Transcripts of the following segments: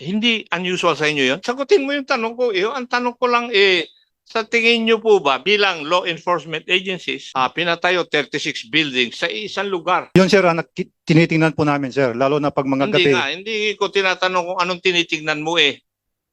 hindi unusual sa inyo yun? Sagutin mo yung tanong ko. Eh, ang tanong ko lang eh, sa tingin nyo po ba bilang law enforcement agencies, ah, pinatayo 36 buildings sa isang lugar? Yun sir, ang nak- tinitingnan po namin sir, lalo na pag mga Hindi gabi. nga, hindi ko tinatanong kung anong tinitignan mo eh.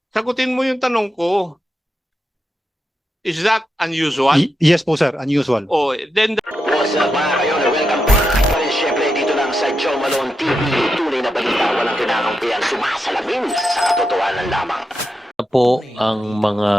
Sagutin mo yung tanong ko. Is that unusual? Y- yes po sir, unusual. Oh, then What's up mga kayon? Welcome back pa rin syempre dito lang sa Joe Malone TV. Kinakampihan sumasalamin sa katotohanan lamang. po ang mga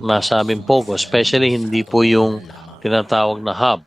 nasa aming POGO, especially hindi po yung tinatawag na hub.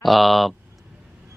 Ah,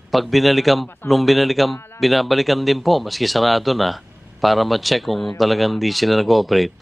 pag binalikan, nung binalikan, binabalikan din po, maski sarado na, para ma-check kung talagang hindi sila nag-ooperate,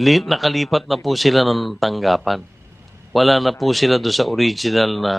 li, nakalipat na po sila ng tanggapan. Wala na po sila doon sa original na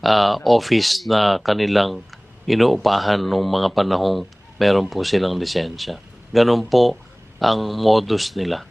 ah, office na kanilang inuupahan nung mga panahong meron po silang lisensya. Ganun po ang modus nila.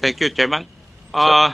Thank you, Chairman. Uh,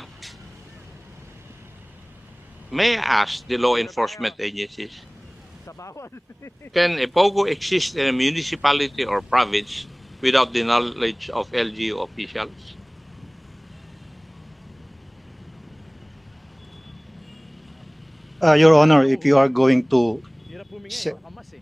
may I ask the law enforcement agencies, can a POGO exist in a municipality or province without the knowledge of LGU officials? Uh, Your Honor, if you are going to see,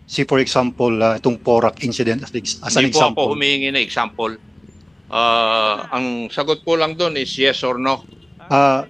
see for example, uh, itong Porac incident as, as an Hindi po ako example. humihingi na example. Uh, ang sagot ko lang doon is yes or no. Uh,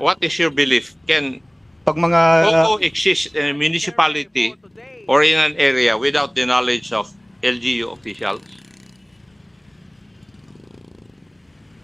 What is your belief? Can pag mga uh, exist in a municipality or in an area without the knowledge of LGU officials?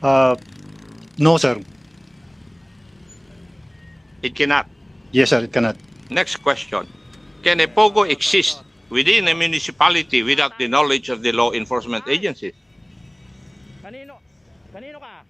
uh, no sir. It cannot. Yes sir, it cannot. Next question. Can a POGO exist within a municipality without the knowledge of the law enforcement agencies? Kanino? Kanino ka?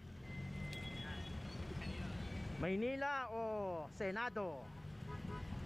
Maynila o Senado?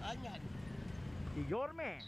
Anyan. Yorme.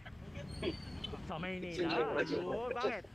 Sa Maynila. Oo, bakit?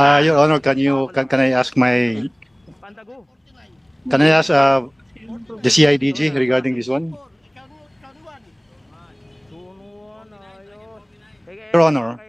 Uh, Your Honor, can you can, can I ask my Pandago. can I ask uh, the CIDG regarding this one? Your Honor.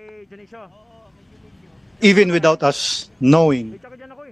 Even without us knowing,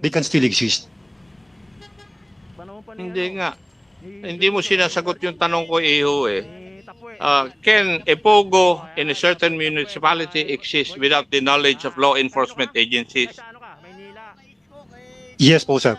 they can still exist. Hindi nga. Hindi mo sinasagot yung tanong ko, Iho eh. Uh, can a POGO in a certain municipality exist without the knowledge of law enforcement agencies? Yes po sir.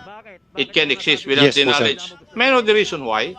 It can exist without Yes the po, sir. knowledge. May I know the reason why?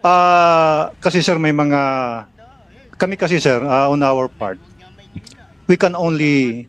Ah, kasi sir may mga kami kasi sir ah, on our part we can only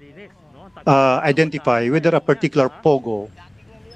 uh, identify whether a particular pogo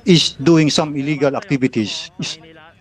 is doing some illegal activities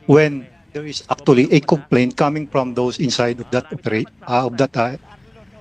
when there is actually a complaint coming from those inside of that operate uh, of that uh,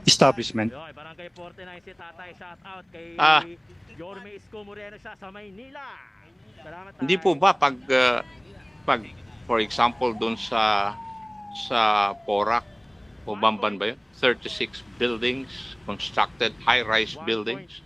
establishment. Yoy, Barangay 49 si Tatay, shout out kay Ah. Hindi po ba pag, uh, pag for example, doon sa sa Porac o ba yun? 36 buildings, constructed high-rise buildings.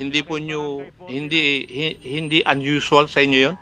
Hindi po nyo, hindi, hi- hindi unusual sa inyo yun?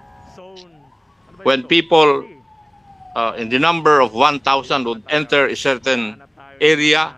When people uh, in the number of 1,000 would enter a certain area.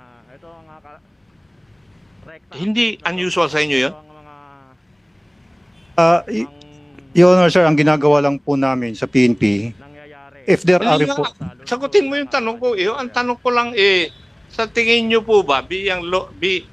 Hindi unusual sa inyo yun? Uh, Your Honor, sir, ang ginagawa lang po namin sa PNP. If there are Hindi report, Sagutin mo yung tanong ko. Eh. Ang tanong ko lang eh, sa tingin nyo po ba bilang law, bi,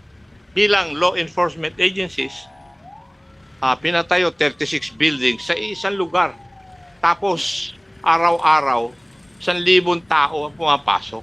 bilang law enforcement agencies, ah, pinatayo 36 buildings sa isang lugar. Tapos araw-araw, 1,000 tao ang pumapasok.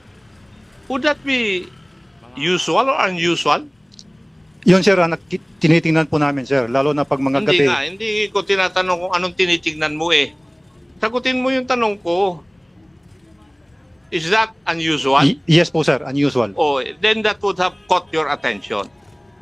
Would that be usual or unusual? yun sir, ang nak- tinitingnan po namin sir, lalo na pag mga hindi gabi. nga, hindi ko tinatanong kung anong tinitignan mo eh. Sagutin mo yung tanong ko. Is that unusual? Y- yes po sir, unusual. Oh, then that would have caught your attention.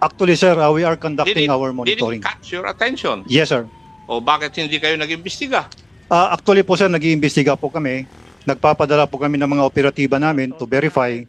Actually sir, uh, we are Did conducting it, our did it monitoring. catch your attention? Yes sir. O bakit hindi kayo nag-imbestiga? Ah, actually po sir, nag-iimbestiga po kami. Nagpapadala po kami ng mga operatiba namin to verify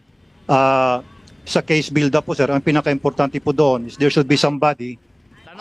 ah, sa case build up po sir. Ang pinaka-importante po doon is there should be somebody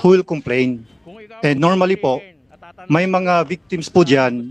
who will complain. Eh, normally po, May mga victims po dyan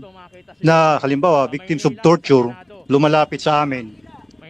na halimbawa victims of torture lumalapit sa amin.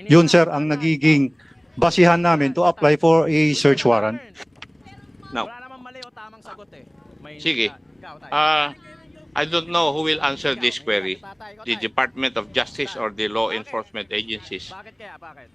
Yun sir ang nagiging basihan namin to apply for a search warrant. Now, Wala namang mali o tamang sagot eh. Sige. Uh, I don't know who will answer this query. The Department of Justice or the law enforcement agencies. Bakit kaya? Bakit?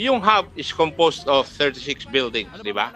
Yung hub is composed of 36 buildings, Ano di ba?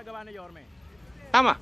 Tama.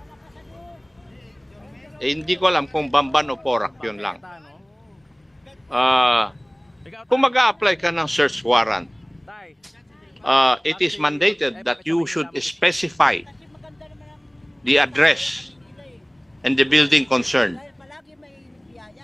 Eh, hindi ko alam kung Bamban o Porac, yun lang. Ikaw, kung mag apply ka ng search warrant, uh, it is mandated that you should specify the address and the building concerned.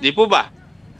Di po ba?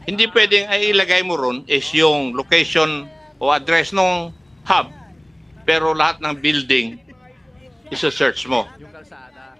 Hindi pwedeng ay ilagay mo ron is yung location o address ng hub, pero lahat ng building is a search mo.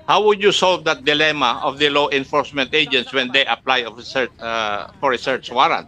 How would you solve that dilemma of the law enforcement agents when they apply of a search, uh, for a search warrant?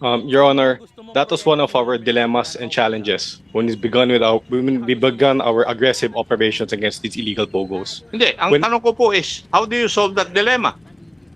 Um, Your Honor, that was one of our dilemmas and challenges when it's begun with our when we began our aggressive operations against these illegal pogos. Hindi, ang When- tanong ko po is, how do you solve that dilemma?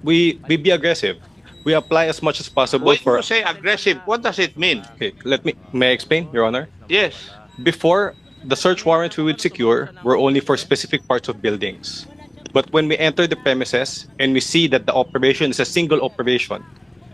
We we be aggressive. We apply as much as possible When for. you say aggressive, what does it mean? Okay, let me may I explain, Your Honor. Yes. Before, the search warrants we would secure were only for specific parts of buildings. But when we enter the premises and we see that the operation is a single operation,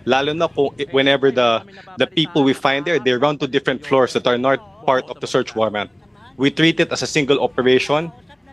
lalo na kung whenever the the people we find there, they run to different floors that are not part of the search warrant. We treat it as a single operation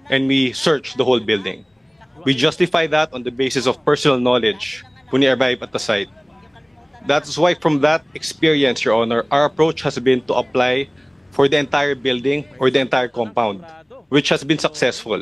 and we search the whole building. We justify that on the basis of personal knowledge when we arrive at the site. That's why from that experience, Your Honor, our approach has been to apply for the entire building or the entire compound, which has been successful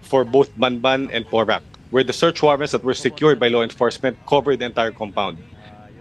for both Banban and Porac, where the search warrants that were secured by law enforcement covered the entire compound.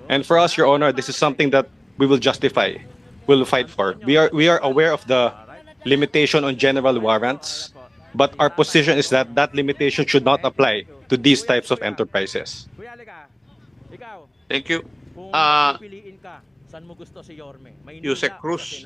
And for us, Your Honor, this is something that we will justify, we will fight for. We are we are aware of the limitation on general warrants, but our position is that that limitation should not apply to these types of enterprises. Kuya, halika. Ikaw, Thank you. kung pipiliin ka, saan mo gusto si Yorme? Yusek Cruz.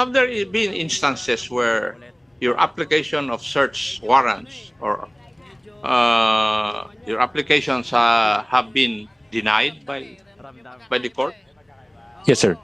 Have there been instances where your application of search warrants or uh, your applications uh, have been denied by by the court? Yes, sir.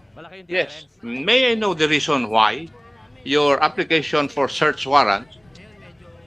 Yes. May I know the reason why your application for search warrant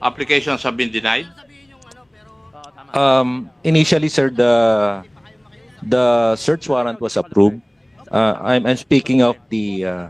applications have been denied? Um, initially, sir, the the search warrant was approved. Uh, I'm, I'm speaking of the uh,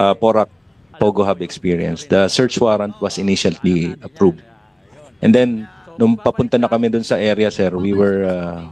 uh, Porac Pogo Hub experience. The search warrant was initially approved. And then, nung papunta na kami dun sa area, sir, we were uh,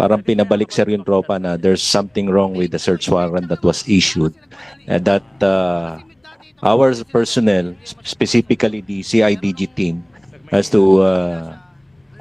parang pinabalik, sir, yung tropa na there's something wrong with the search warrant that was issued. And that uh, our personnel, specifically the CIDG team, has to uh,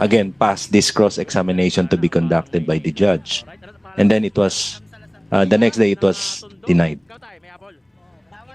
again pass this cross-examination to be conducted by the judge. And then it was uh, the next day it was denied.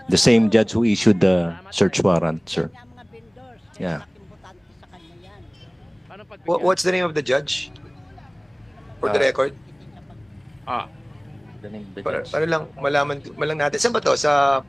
The same judge who issued the search warrant, sir. Yeah. What, what's the name of the judge? For the Uh, record? Ah, Para, para lang malaman malang natin. Saan ba to? Sa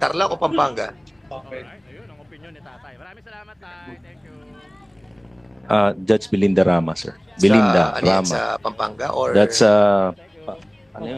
Tarlac o Pampanga? Alright, ayun ang opinion ni tatay. Maraming salamat, tay. Thank you. Uh, Judge Belinda Rama, sir. Belinda sa, ano yan, Rama. sa Pampanga? Or, That's uh, pa- ano yun?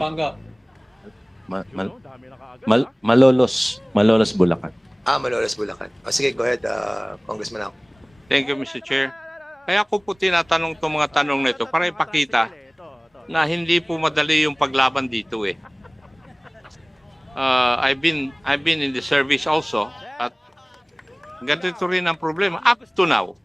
Ma- mal- mal- ha? Malolos, Malolos, Bulacan. ah, Malolos, Bulacan. O sige, go ahead, uh, Congressman ako. thank you, Mr. Chair. Kaya ko po tinatanong itong mga tanong na ito para ipakita na hindi po madali yung paglaban dito eh. Uh, I've been I've been in the service also at ganito rin ang problema up to now.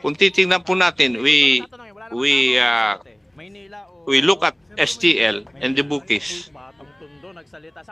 Kung titingnan po natin, we we, uh, we look at STL and the bookies.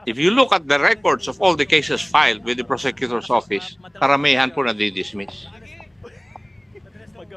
If you look at the records of all the cases filed with the prosecutor's office, karamihan po na-dismiss.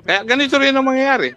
Kaya ganito rin ang mangyayari.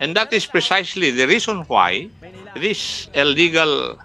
And that is precisely the reason why these illegal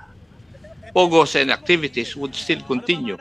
pogos and activities would still continue.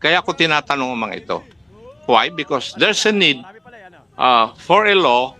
Kaya ko tinatanong ang mga ito. Why? Because there's a need uh, for a law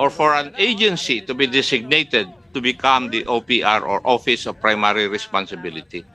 or for an agency to be designated to become the OPR or Office of Primary Responsibility.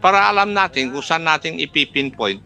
Para alam natin kung saan natin ipipinpoint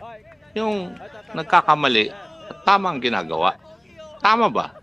yung nagkakamali at tamang ginagawa. Tama ba?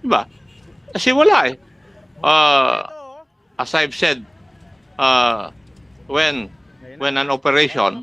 Diba? Kasi wala eh. Uh, as I've said, uh, when when an operation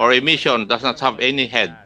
or a mission does not have any head,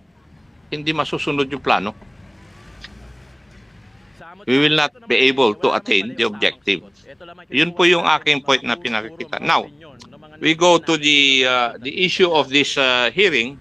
hindi masusunod yung plano. We will not be able to attain the objective. Yun po yung aking point na pinakikita. Now, we go to the uh, the issue of this uh, hearing.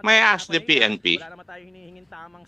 May I ask the PNP,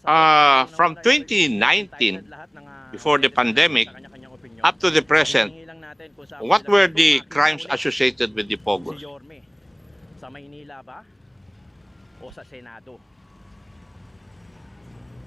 uh, from 2019, before the pandemic, up to the present, what were the crimes associated with the Pogos? Sa Maynila ba? O sa Senado?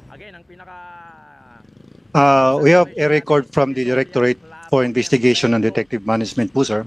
Again, ang pinaka Uh, we have a record from the Directorate for Investigation and Detective Management po, sir.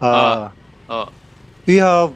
Uh, Uh, we have,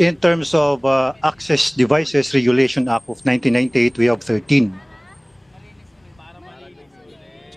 in terms of uh, Access Devices Regulation Act of 1998, we have 13.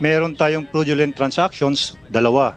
Meron tayong fraudulent transactions, dalawa.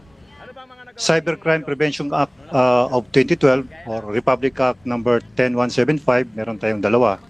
Cybercrime Prevention Act uh, of 2012 or Republic Act number 10175, meron tayong dalawa.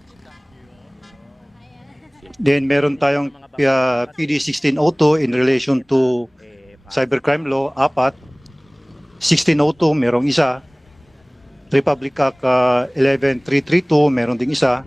Then meron tayong uh, PD 1602 in relation to cybercrime law, apat. 1602, merong isa. Republic Act uh, 11332, meron ding isa.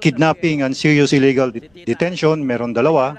Kidnapping and serious illegal de- detention, meron dalawa.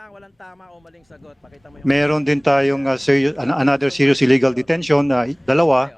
Meron din tayong uh, serious, an- another serious illegal detention na dalawa.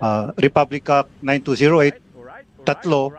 Uh, Republic Act 9208, Alright, alright, alright, tatlo.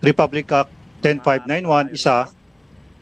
Republic Act 10591, isa.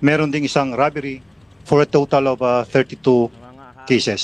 Meron ding isang robbery for a total of uh, 32. Mga hapon Cases.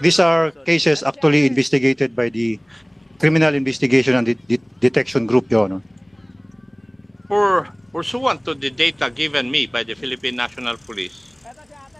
These are cases actually investigated by the Criminal Investigation and De- De- Detection Group, Your Honor. For pursuant to the data given me by the Philippine National Police,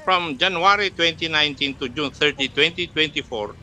from January 2019 to June 30, 2024,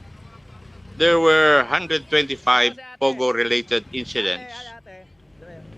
there were 125 Pogo-related incidents.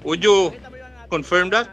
Would you Confirm that?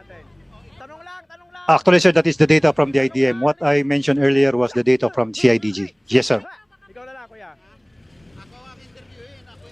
Actually, sir, that is the data from the IDM. What I mentioned earlier was the data from CIDG. Yes, sir.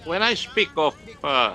When I speak of uh,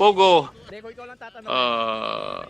Pogo uh,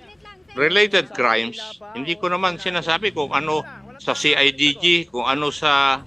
related crimes, hindi ko naman sinasabi kung ano sa CIDG, kung ano sa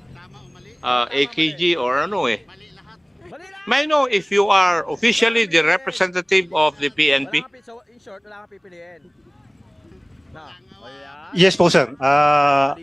uh, AKG or ano eh. May I know if you are officially the representative of the PNP? Short, wala kang pipiliin. Na, o yan. Yes po, sir. Uh.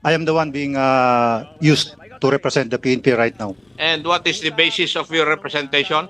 I am the one being uh, used to represent the PNP right now. And what is the basis of your representation?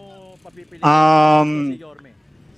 Um,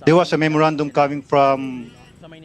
There was a memorandum coming from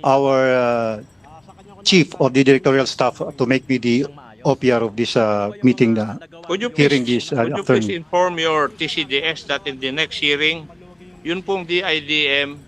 our uh, chief of the directorial staff to make me the. OPR of this uh, meeting na Could you hearing please, this uh, could you please inform your TCDS that in the next hearing, yun pong DIDM,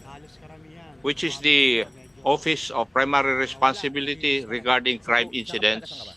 which is the Office of Primary Responsibility regarding crime incidents,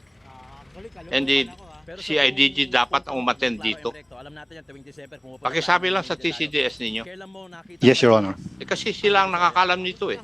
and the CIDG dapat ang umattend dito. Pakisabi lang sa. TCDS ninyo. Yes, Your Honor. Eh, kasi sila ang nakakalam nito eh.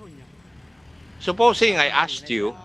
Supposing I asked you,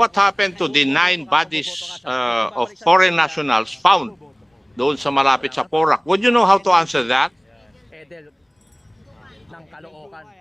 what happened to the nine bodies uh, of foreign nationals found doon sa malapit sa Porac? Would you know how to answer that? Edel ng Caloocan.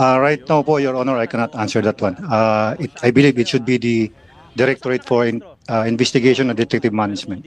Uh, right now po, Your Honor, I cannot answer that one. Uh, it, I believe it should be the Directorate for in, uh, Investigation and Detective Management.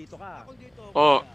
Oh,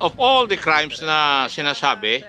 of all the crimes na sinasabi,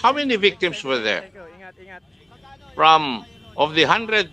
how many victims were there? From of the 125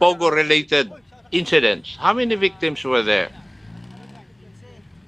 Pogo-related incidents, how many victims were there?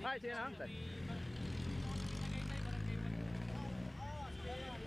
Ay, sige na. sir.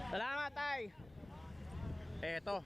Salamat, tay. Eto.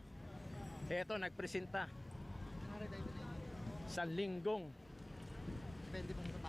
Eto, nagpresenta. San linggong.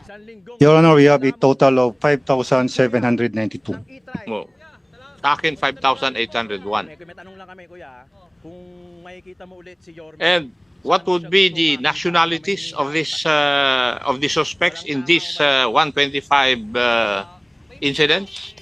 San linggong. Your Honor, we have a total of 5,792. Ng e-try. Mo. Sa akin, 5,801. May, tanong lang kami, kuya. Kung makikita mo ulit si Yorme. And what would be the nationalities of this uh, of the suspects in these uh, 125 uh, incidents?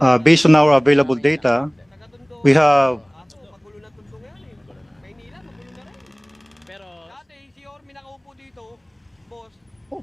Uh, based on our available data, we have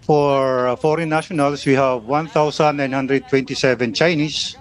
For foreign nationals, we have 1,927 Chinese,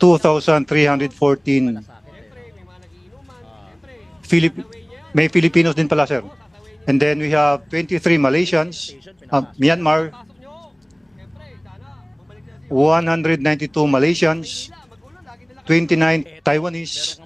2,314 Filip may Filipinos din pala, sir. And then we have 23 Malaysians, uh, Myanmar, 192 Malaysians, 29 Taiwanese,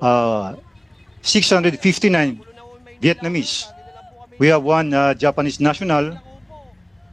uh, 659 Vietnamese. We have one uh, Japanese national,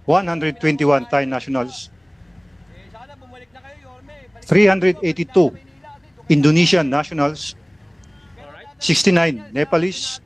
121 Thai nationals, 382 Indonesian nationals, 69 Nepalese,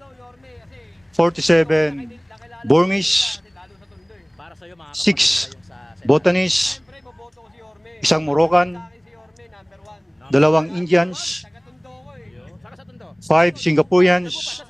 47 Burmese, 6 botanist, isang Moroccan, dalawang Indians, five Singaporeans,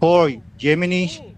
four Yemeni,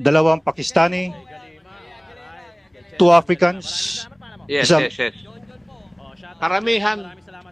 dalawang Pakistani, two Africans, yes, isang yes, yes. Karamihan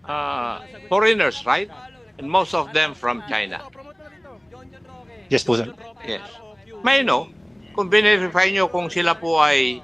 uh, foreigners, right? And most of them from China. Yes po, sir. Yes. May no, kung verify nyo kung sila po ay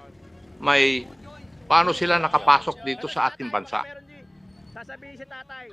may paano sila nakapasok dito sa ating bansa. Sasabihin si tatay.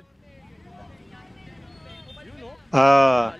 Na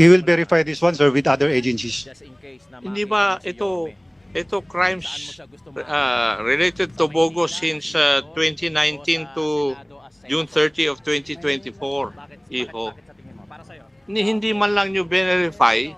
we will verify this one sir with other agencies. Just in case na Hindi ba ito ito crimes uh, related to Bogo since uh, 2019 to June 30 of 2024. Bakit- Iho. bakit sa tingin mo? Para sa'yo. Ni hindi man lang nyo verify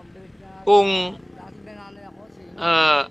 kung uh,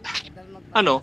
ano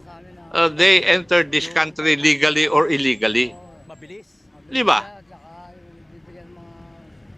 uh, they entered this country legally or illegally. Mabilis. Di ba?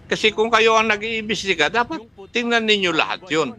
Kasi kung kayo ang nag-iimbestiga, dapat tingnan ninyo lahat yun.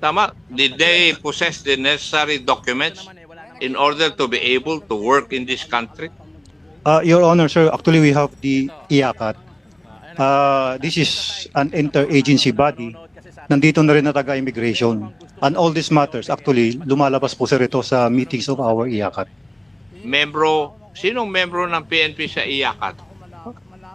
Tama? Did they possess the necessary documents in order to be able to work in this country? Uh, Your Honor, sir, actually we have the IACAT. Uh, this is an interagency body. Nandito na rin na taga-immigration. And all these matters, actually, lumalabas po sir ito sa meetings of our IACAT. Membro, sinong membro ng PNP sa IACAT?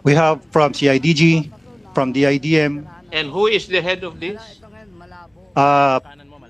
We have from CIDG, from the IDM, And who is the head of this? uh,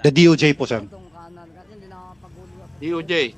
the DOJ po sir. DOJ.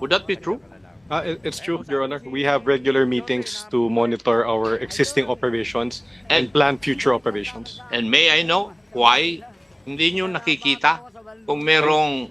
Would that be true? Uh, it- it's true, Your Honor. We have regular meetings to monitor our existing operations and And- plan future operations. And may I know why hindi nyo nakikita kung merong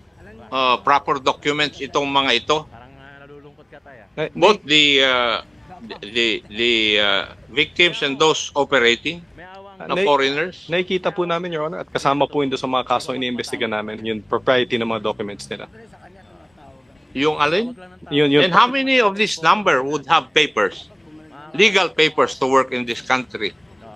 uh, proper documents itong mga ito? Parang nalulungkot ka tayo. Uh, Both the uh, the the uh, victims and those operating na Nay- foreigners? Nakikita po namin, Your Honor, at kasama po doon sa mga kaso iniimbestiga namin, yung propriety ng mga documents nila. Yung alin? Yun, yun. And how many of this number would have papers, legal papers to work in this country?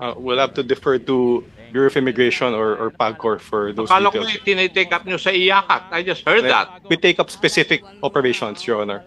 Uh, we'll have to defer to Bureau of Immigration or, or PAGCOR for those Akala ko details. eh, tinitake up nyo sa iyakat. I just heard that. We take up specific operations, Your Honor.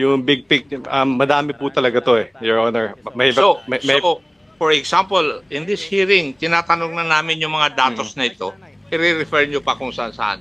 Yung big pic, um, madami po talaga to eh, Your Honor. May, So, may, may, so, for example, in this hearing, tinatanong na namin yung mga datos na ito, i-refer nyo pa kung saan-saan.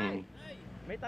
Mm. May tanong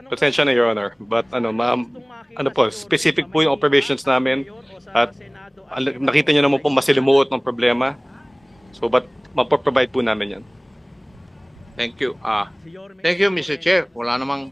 Pasensya na, Your Honor. But ano, ma'am, ano po, specific po yung operations namin at nakita nyo naman po masilimuot ng problema. So, but mapaprovide po namin yan. Thank you. Ah, thank you, Mr. Chair. Wala namang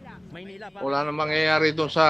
wala namang mangyayari doon sa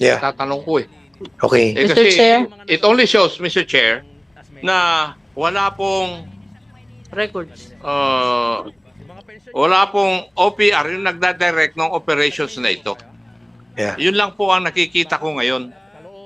Yeah. tatanong ko eh. Okay. Eh, Mr. Chair. it only shows, Mr. Chair, na wala pong Records. uh, wala pong OPR yung nagdadirect ng operations na ito. Yeah. Yun lang po ang nakikita ko ngayon.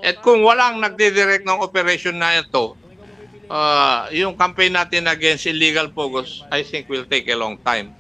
At kung walang nagdidirect ng operation na ito, uh, yung campaign natin against illegal pogos, I think will take a long time.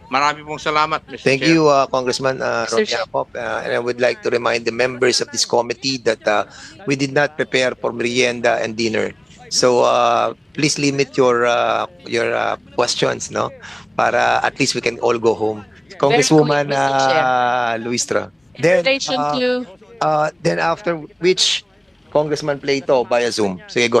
Marami pong salamat, Mr. Thank Chair. you, uh, Congressman uh, Ron Jacob. Uh, and I would like to remind the members of this committee that uh, we did not prepare for merienda and dinner. So uh, please limit your uh, your uh, questions, no? Para at least we can all go home. Congresswoman quick, Mr. Chair. uh, Luistra. Then, uh, to uh, then after which Congressman Plato via Zoom. Sige, go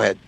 ahead.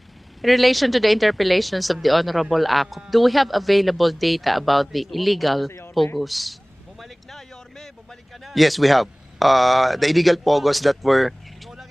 in relation to the interpellations of the Honorable Akop, do we have available data about the illegal pogos? Bumalik na, Yorme. Bumalik ka na. Yes, we have. Uh, the illegal pogos that were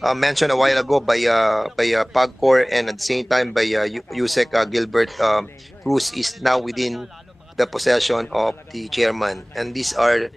uh, mentioned a while ago by uh, by uh, PAGCOR and at the same time by uh, uh, Gilbert um, Cruz is now within the possession of the chairman. And these are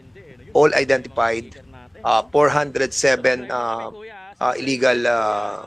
all identified uh, 407 uh, uh, illegal uh,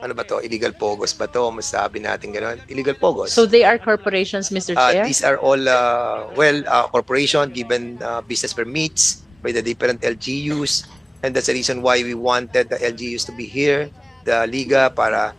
ano ba to? Illegal pogos ba to? Masabi natin gano'n. Illegal pogos. So they are corporations, Mr. Uh, Chair? these are all uh, well uh, corporation given uh, business permits by the different LGUs and that's the reason why we wanted the LGUs to be here the Liga para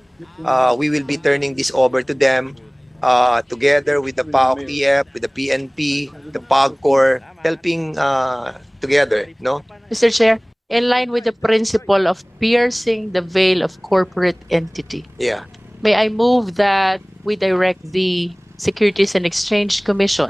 uh, we will be turning this over to them uh, together with the PAOK TF with the PNP the PAGCOR helping uh, together no? Mr. Chair, in line with the principle of piercing the veil of corporate entity, yeah. May I move that we direct the Securities and Exchange Commission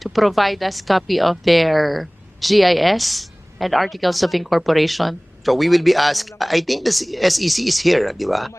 to provide us copy of their GIS and articles of incorporation? So we will be asked I think the SEC is here di ba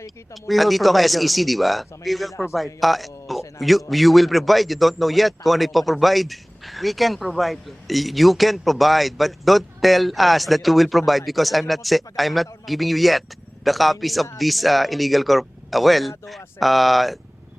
We will andito ang provide SEC di ba? We will provide. Ah, you you will provide. You don't know yet kung ano ipoprovide. We can provide. you. Can provide but don't tell us that you will provide because i'm not say, i'm not giving you yet the copies of this uh, illegal corp uh, well uh,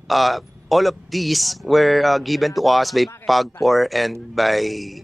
uh, all of these were uh, given to us by Pagcor and by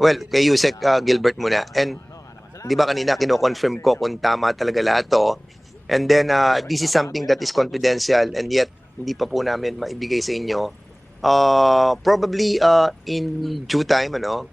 well kay Yusek uh, Gilbert muna. And di ba kanina kino-confirm ko kung tama talaga lahat to and then uh, this is something that is confidential and yet hindi pa po namin maibigay sa inyo. Uh, probably uh, in due time ano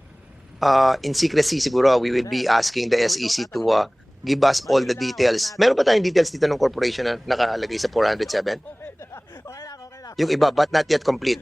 uh, in secrecy siguro we will be asking the SEC to uh, give us all the details. Meron pa tayong details dito ng corporation na nakalagay sa 407 yung iba but not yet complete.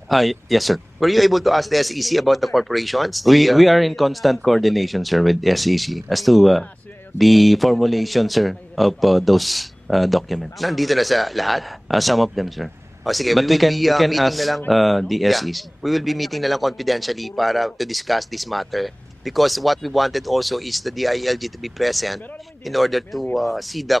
Ah, yes, sir. were you able to ask the SEC about the corporations? The, We uh, we are in constant coordination, sir, with SEC as to uh, the formulation, sir, of uh, those uh, documents. nandito na sa lahat Uh, some of them, sir. o sige But we we can be we uh, can meeting ask na lang uh, the Yeah. SEC. we will be meeting na lang confidentially para to discuss this matter because what we wanted also is the DILG to be present in order to uh, see the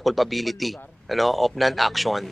culpability ano, of non-action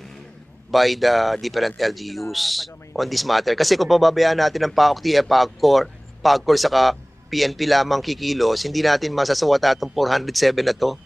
by the different LGUs on this matter. Kasi kung pababayaan natin ang PAOK TF, PAGCOR, PAGCOR saka PNP lamang kikilos, hindi natin masasawata itong 407 na to.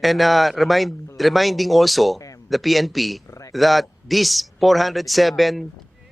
And uh, remind, reminding also the PNP that this 407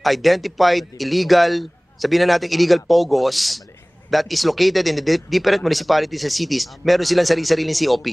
identified illegal, sabihin na natin illegal pogos that is located in the di- different municipalities and cities, meron silang sarili-sariling COP,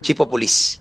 Chief of Police.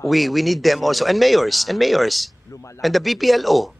We we need them also and mayors and mayors and the BPLO.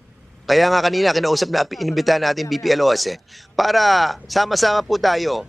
Kaya nga kanina kinausap na inimbitahan natin BPLOs eh para sama-sama po tayo.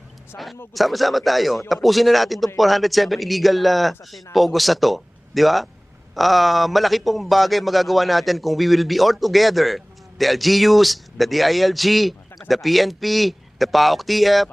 Sama-sama tayo. Tapusin na natin tong 407 illegal uh, pogos na to, di ba? Ah, malaki pong bagay magagawa natin kung we will be all together. The LGUs, the DILG, the PNP, the PAOK TF,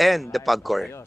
and the PAGCOR.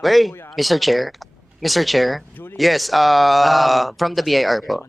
Okay? Mr. Chair, Mr. Chair, Yes, uh, um, from the BIR po.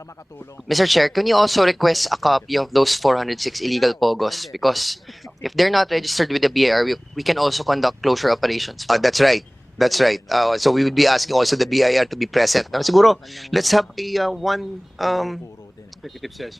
Mr. Chair, can you also request a copy of those 406 illegal pogos? Because if they're not registered with the BIR, we, we can also conduct closure operations. uh, that's right. That's right. Uh, so we would be asking also the BIR to be present. Now, siguro, let's have a uh, one um,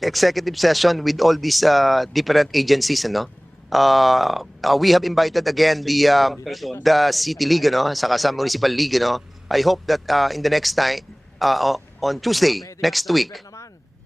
executive session with all these uh, different agencies, ano? Uh, uh, we have invited again the um, the city league, no, saka sa municipal league, no. I hope that uh, in the next time, uh, on Tuesday next week,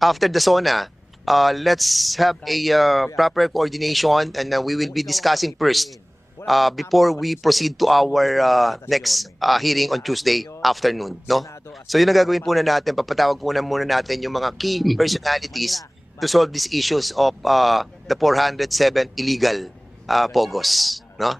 after the SONA, uh, let's have a uh, proper coordination, and uh, we will be discussing first uh, before we proceed to our uh, next uh, hearing on Tuesday afternoon, no? So yun ang gagawin po na natin, papatawag po na muna natin yung mga key personalities to solve these issues of uh, the 407 illegal uh, pogos, no?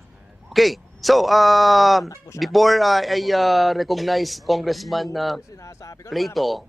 Okay. So, um, before uh, I uh, recognize Congressman uh, Plato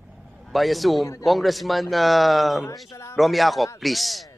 via Zoom, Congressman uh, Romy Acop, please.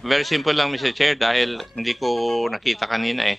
Very simple lang, Mr. Chair, dahil hindi ko nakita kanina eh.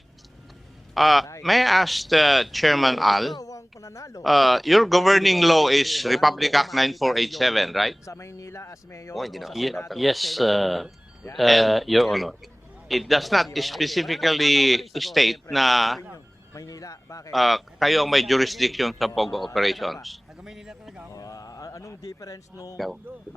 Uh, may I ask the Chairman Al, uh, your governing law is Republic Act 9487, right? Oh, hindi na. Ye- yes, uh, uh, Your Honor. It does not specifically state na uh, kayo ang may jurisdiction sa POGO operations.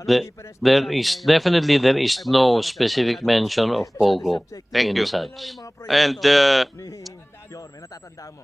The- There is definitely there is no specific mention of Pogo Thank in you. such. And uh,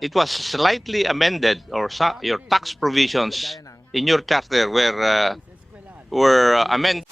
it was slightly amended or your tax provisions in your charter were uh, were uh, amended